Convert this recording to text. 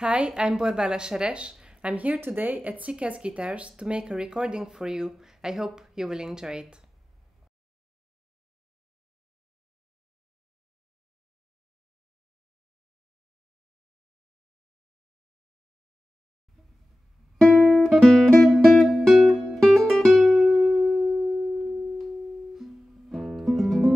Hi, I'm Borbala Seres. I'm here today at Siccas Guitars to make a recording for you. I hope you will enjoy it.